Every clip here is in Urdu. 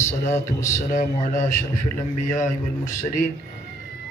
الصلاة والسلام على أشرف الأنبياء والمرسلين.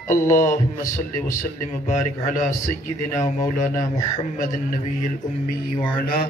اللهم صل وسلم وبارك على سيدنا ومولانا محمد النبي الأمي وعلى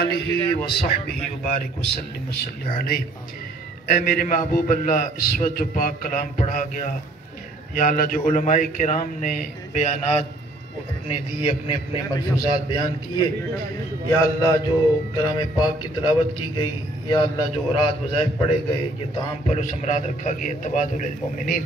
آله وصحبه وبارك وسلم وسلم عليه. اے میرے محبوب اللہ، اس وقت جو پاک کلام پڑھا گیا، یا اللہ جو علماء کرام نے بیانات اپنے دیے، اپنے اپنے ملفوظات بیان کیے۔ یا اللہ جو کلام پاک کی تلاوت کی گئی، یا اللہ جو اوراد وظائف پڑھے گئے، یہ تمام پر و سمرات رکھا گیا۔ تبادل المومنین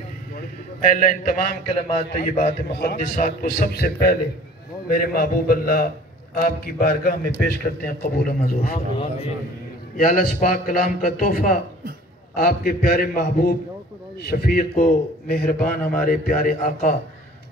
اے اللہ، ان تمام کلمات، طیبات، مقدسات کو سب سے پہلے میرے محبوب اللہ آپ کی بارگاہ میں پیش کرتے ہیں، قبول منظور یا اللہ پاک کلام کا تحفہ آپ کے پیارے محبوب، شفیق و مہربان ہمارے پیارے آقا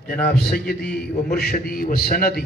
جناب سیدی و مرشدی و سندی،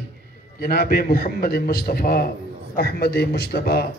جناب محمد مصطفیٰ، احمد مصطفیٰ،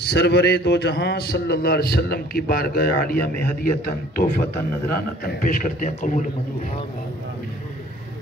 سرور دو جہاں صلی اللہ علیہ وسلم کی بارگاہ عالیہ میں ہدیتاً توفتاً نظرانتاً پیش کرتے ہیں، قبول منظور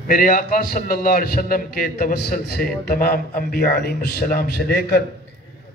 میرے آقا صلی اللہ علیہ وسلم کے توسل سے تمام انبیاء علیہ السلام سے لے کر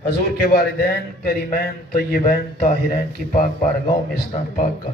حضور کے والدین، کریمین، طیبین، طاہرین کی پاک بارگاہوں میں اسلام پاک کا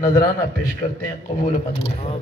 نظرانہ پیش کرتے ہیں، قبول منظور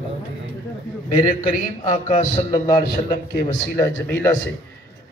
میرے کریم آقا صلی اللہ علیہ وسلم کے وسیلہ جمیلہ سے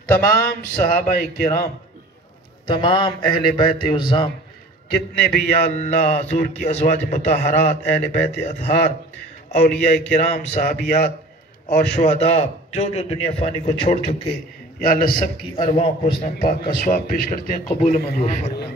تمام صحابہ کرام، تمام اہل بیت عظام جتنے بھی یا اللہ حضور کی ازواج متحرات اہل بیت اظہار، اولیاء کرام، صحابیات اور شہداء، جو جو دنیا فانی کو چھوڑ چکے، یا اللہ سب کی ارواح کو اسلام پاک کا سواب پیش کرتے ہیں، قبول منظور فرما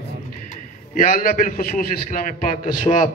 یا اللہ بالخصوص اسلام پاک کا سواب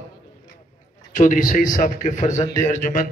چودری سعید صاحب کے فرزند ارجمن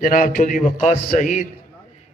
جناب چودری وقاص سعید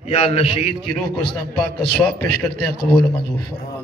یا اللہ شہید کی روح کو اسلام پاک کا سواب پیش کرتے ہیں قبول منظور فرما۔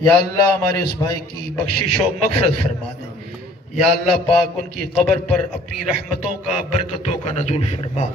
یا اللہ ہمارے اس بھائی کی بخشش و مغفرت فرما دے۔ یا اللہ پاک ان کی قبر پر اپنی رحمتوں کا برکتوں کا نزول فرما۔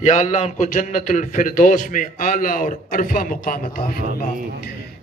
یا اللہ ان کو جنت الفردوس میں اعلیٰ اور عرفہ مقام عطا فرما۔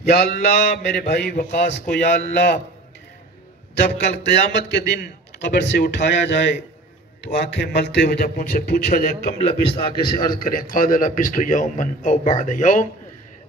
یا اللہ میرے بھائی وقاص کو یا اللہ جب کل قیامت کے دن قبر سے اٹھایا جائے تو آنکھیں ملتے ہوئے جب ان سے پوچھا جائے، کم لبست آگے سے عرض کریں قاد لبست یومن او بعد یوم۔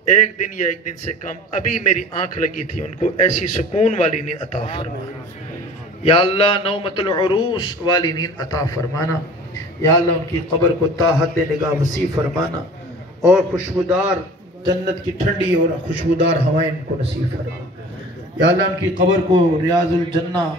ایک دن یا ایک دن سے کم، ابھی میری آنکھ لگی تھی، ان کو ایسی سکون والی نیند عطا فرما۔ یا اللہ نومت العروس والی نیند عطا فرمانا۔ یا اللہ، ان کی قبر کو تاحد نگاہ وسیع فرمانا۔ اور خوشبودار جنت کی ٹھنڈی اور خوشبودار ہوائیں ان کو نصیب فرما۔ یا اللہ، ان کی قبر کو ریاض الجنہ،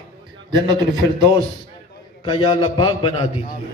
جنت الفردوس کا یا اللہ باغ بنا دیجیے۔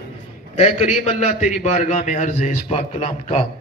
اے کریم اللہ، تیری بارگاہ میں عرض ہے اس پاک کلام کا۔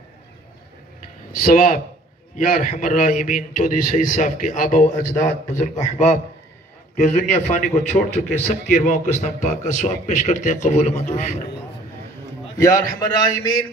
ثواب، یا رحم الراحمین چودری سعید صاحب کے آبا و اجداد، بزرگ احباب، جو دنیا فانی کو چھوڑ چکے، سب کی ارواحوں کو اسلام پاک کا سواب پیش کرتے ہیں، قبول منظور فرما۔ یا رحم الراحمین،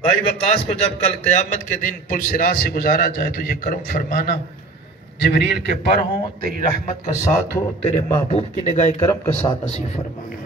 بھائی وقاص کو جب کل قیامت کے دن پل سراج سے گزارا جائے تو یہ کرم فرمانا جبریل کے پر ہوں، تیری رحمت کا ساتھ ہو تیرے محبوب کی نگاہ کرم کا ساتھ نصیب فرمانا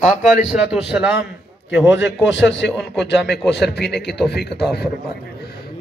آقا علیہ السلام کے حوض کوسر سے ان کو جامع کوسر پینے کی توفیق عطا فرمانا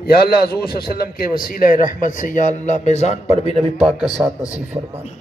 یا اللہ حضور صلی اللہ علیہ وسلم کے وسیلہ رحمت سے یا اللہ میزان پر بھی نبی پاک کا ساتھ نصیب فرمانا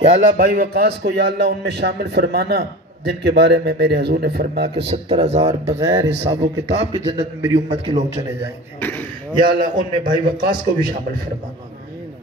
یا اللہ بھائی وقاص کو یا اللہ ان میں شامل فرمانا، جن کے بارے میں میرے حضور نے فرمایا کہ ستر ہزار بغیر حساب و کتاب کی جنت میں میری امت کے لوگ چلے جائیں گے۔ یا اللہ ان میں بھائی وقاص کو بھی شامل فرمانا۔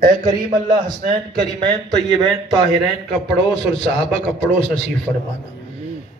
اے کریم اللہ حسنین کریمین طیبین طاہرین کا پڑوس اور صحابہ کا پڑوس نصیب فرمانا۔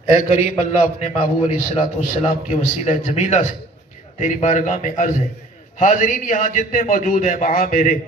اے کریم اللہ اپنے محبوب علیہ السلام کے وسیلہ جمیلہ سے تیری بارگاہ میں عرض ہے۔ حاضرین یہاں جتنے موجود ہیں، وہاں میرے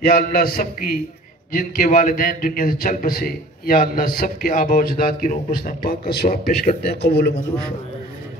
یا اللہ سب کی جن کے والدین دنیا سے چل بسے یا اللہ سب کے آبا و جداد کی روح حسن پاک کا سواب پیش کرتے ہیں، قبول و منظور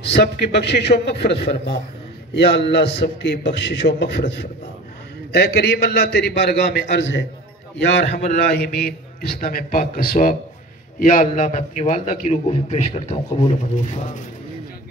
سب کی بخشش و مغفرت فرما۔ یا اللہ سب کی بخشش و مغفرت فرما۔ اے کریم اللہ، تیری بارگاہ میں عرض ہے، یا رحم الراحمین اسلام پاک کا سواب یا اللہ، میں اپنی والدہ کی روح کو بھی پیش کرتا ہوں، قبول و منظور فرما۔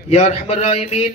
یا رحم الراحمین،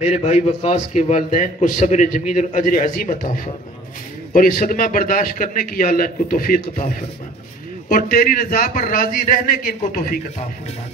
میرے بھائی وقاص کے والدین کو صبر جمید اور اجر عظیم عطا فرما۔ اور یہ صدمہ برداشت کرنے کی یا اللہ ان کو توفیق عطا فرما۔ اور تیری رضا پر راضی رہنے کی ان کو توفیق عطا فرما۔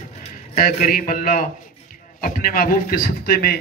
اے کریم اللہ، اپنے محبوب کے صدقے میں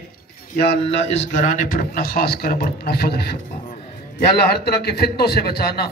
یا اللہ اس گھرانے پر اپنا خاص کرم اور اپنا فضل فرما۔ یا اللہ ہر طرح کے فتنوں سے بچانا،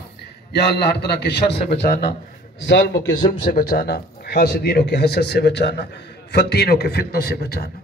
یا اللہ ہر طرح کے شر سے بچانا، ظالموں کے ظلم سے بچانا، حاسدینوں کے حسد سے بچانا فتینوں کے فتنوں سے بچانا۔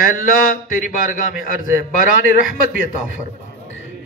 اے اللہ، تیری بارگاہ میں عرض ہے، باران رحمت بھی عطا فرما۔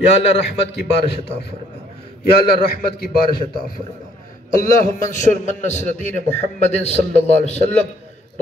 یا اللہ، رحمت کی بارش عطا فرما۔ یا اللہ، رحمت کی بارش عطا فرما۔ اللهم انصر من نصر دين محمد صلى الله عليه وسلم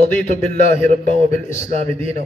رضيت بالله ربا وبالإسلام دينا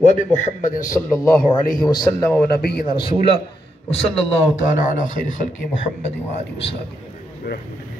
وبمحمد صلى الله عليه وسلم ونبينا رسولا۔ وصلى اللہ تعالی علی خیر خلق محمد وآلہ وصحبه. برحمتك